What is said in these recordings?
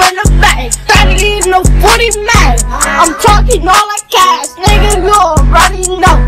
in the bank. Gotta no 40 man. I'm talking all like cash, nigga, you already know.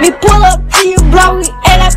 Me pull up to you, blow we end up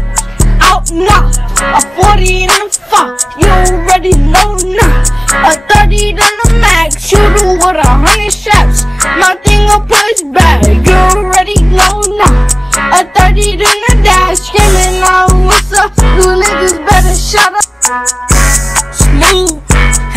out now. A 40 in the fuck, you already know now. A 30 in the max, shooter with a hundred shots. My thing a push back, you already know now. A 30 in the dash, screaming out, what's up? You niggas better shut up.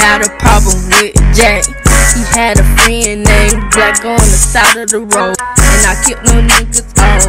Had a problem with Jack. He had a friend named Black on the side of the road, and I kept no niggas out.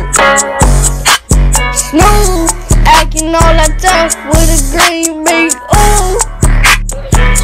Smoove, acting all that tough with a green big ooh.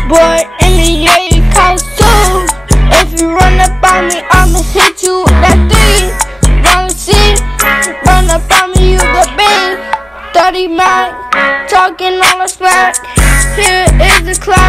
Boy, in the A costume. If you run up on me, I'ma hit you with that. Wanna see? Run up on me, you the big. 30 Mac, talking all the smack. Here is the clock,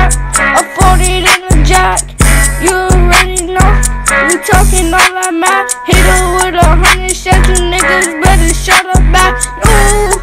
talking all that math. Hit her with a hundred shots, you niggas better shut up back. Ooh,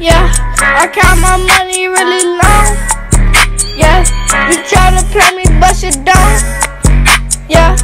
yeah, I count my money really long. Yeah, you try to play me, but you don't. Yeah,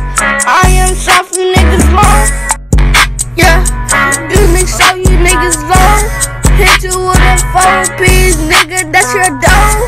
I am soft, you niggas long. Yeah, you mix up, you niggas long. Hit you with a four piece, nigga, that's your dome.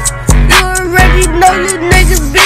You already know you niggas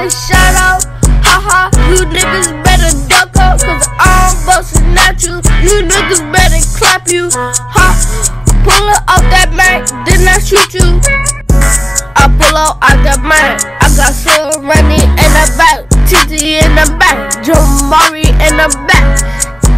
niggas better shut up. Haha, you niggas better duck up, cause I'm busting at you. You niggas better clap you. Ha, pull up that Mac, then I shoot you. I pull out out that Mac. I got Silver running in the back, TT in the back, Jamari in the back,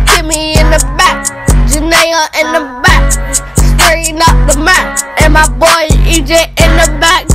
Kimmy in the back, Janea in the back, spraying up the map, and my boy EJ in the back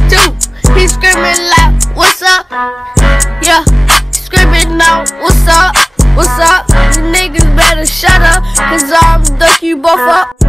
What's up? What's up? You niggas better shut up, cause I'm duck you both up.